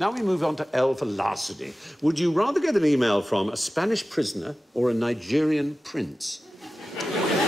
Now we move on to L for larceny. Would you rather get an email from a Spanish prisoner or a Nigerian prince?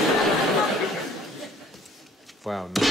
Wow. No.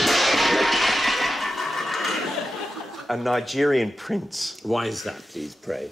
A Nigerian prince. Why is that, please, pray?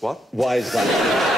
What? Why is that?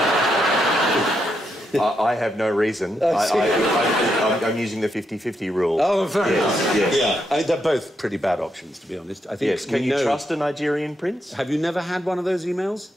I, I have no reason. Oh, I. I, I, am using the 50-50 rule. oh, fair Yes, yes. Yeah, I mean, they're both pretty bad options, to be honest. I think Yes. Can you know- trust a Nigerian prince? Have you never had one of those emails?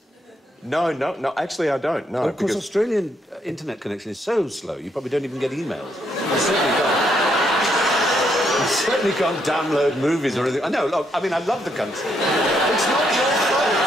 No, no, no. Actually, I don't. No, of course, because Australian uh, internet connection is so slow, you probably don't even get emails. I certainly can't. You certainly can't download movies or anything. I know, look, I mean, I love the country. It's not your fault.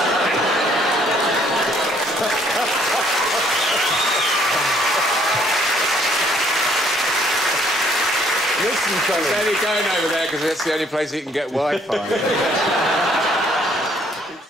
Listen, He's fellas. only going over there because that's the only place he can get Wi-Fi.